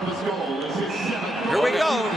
Here we go.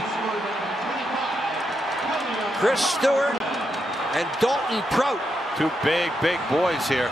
Chris Stewart and Dalton Prout. Two big, big boys here.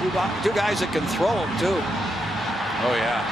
Two, two guys that can throw them, too. Oh, yeah.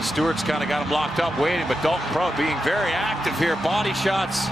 Stewart's kind of got him locked up waiting, but Dalton Prout being very active here. Body shots,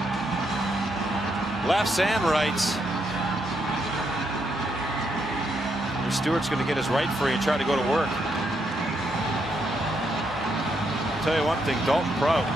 lefts and rights. Stewart's going to get his right free and try to go to work. I'll tell you one thing, Dalton Prout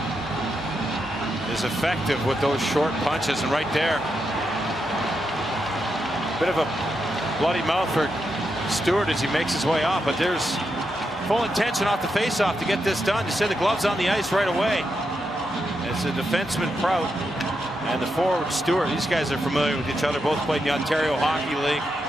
is effective with those short punches, and right there, bit of a bloody mouth for Stewart as he makes his way off, but there's full intention off the faceoff to get this done. You see the gloves on the ice right away. It's a defenseman Prout and the forward Stewart. These guys are familiar with each other. Both played in the Ontario Hockey League.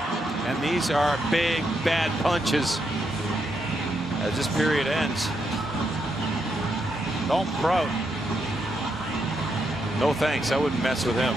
And these are big, bad punches as this period ends. Dalton Prout. No thanks. I wouldn't mess with him.